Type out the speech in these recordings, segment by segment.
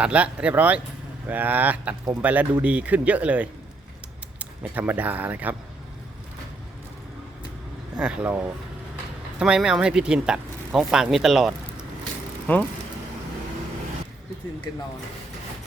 ตัดแล้วเรียบร้อยอ่าตัดผมไปแล้วดูดีขึ้นเยอะเลย ไม่ธรรมดานะครับอะเราทำไมไม่เอามาให้พี่ทินตัดของฝากมีตลอดหึพี่ทินกันนอน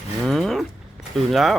หืมตื่นแล้ว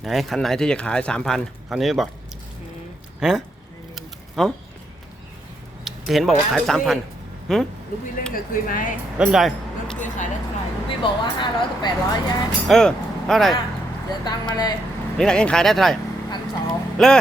ไหนคันไหนที่จะขายสามพันคันนี้บอกอืมฮะไม่มีเอ้าเห็นบอกว่าขายสามพัน หืมลูกพี่เล่นกับคุยไหมเล่นไรลูกพี่ขายได้เท่าไหร่ลูกพี่บอกว่าห้าร้อยกับแปดร้อยใช่ไหมเออเท่าไหร่อะเดี๋ยวตังค์มาเลยนี่หนักเองขายได้เท่าไหร่พันสองเลย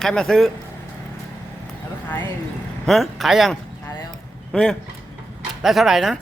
ใครมาซื้อเอาไปขายให้อื่นฮะขายยังขายแล้วนี่ได้เท่าไหร่นะ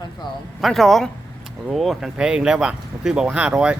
พันสองพันสองโอ้โหนั่นแพ้เองแล้วว่ะหลวงพี่บอกว่าห้าร้อย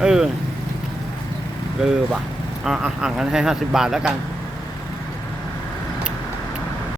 เออเออว่ะอะอะอะงั้นให้ห้าสิบบาทแล้วกัน